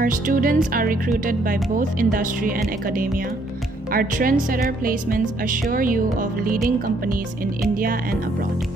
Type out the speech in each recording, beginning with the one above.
Our students are recruited by both industry and academia. Our trendsetter placements assure you of leading companies in India and abroad.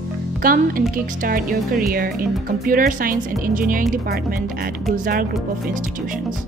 Come and kickstart your career in Computer Science and Engineering Department at Gulzar Group of Institutions.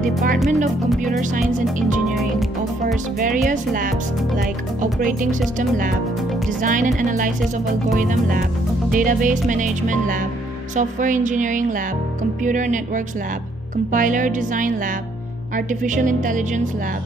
The Department of Computer Science and Engineering offers various labs like Operating System Lab, Design and Analysis of Algorithm Lab, Database Management Lab, Software Engineering Lab, Computer Networks Lab, Compiler Design Lab, Artificial Intelligence Lab,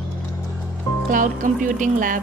Cloud Computing Lab,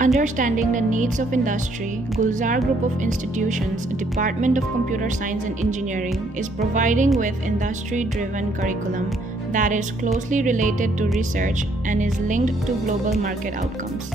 Understanding the needs of industry, Gulzar Group of Institutions, Department of Computer Science and Engineering, is providing with industry-driven curriculum that is closely related to research and is linked to global market outcomes.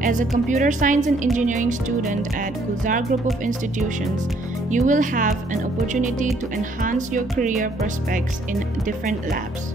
As a computer science and engineering student at Gulzar Group of Institutions, you will have an opportunity to enhance your career prospects in different labs.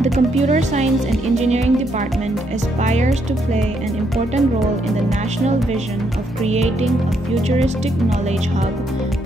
The Computer Science and Engineering Department aspires to play an important role in the national vision of creating a futuristic knowledge hub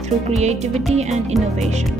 through creativity and innovation.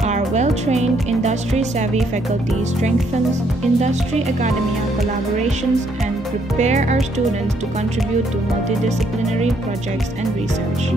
Our well trained, industry savvy faculty strengthens industry academia collaborations and prepare our students to contribute to multidisciplinary projects and research.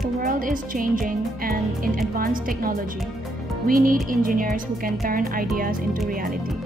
The world is changing, and in advanced technology, we need engineers who can turn ideas into reality.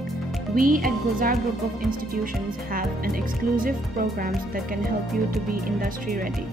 We at Gulzar Group of Institutions have an exclusive programs that can help you to be industry ready.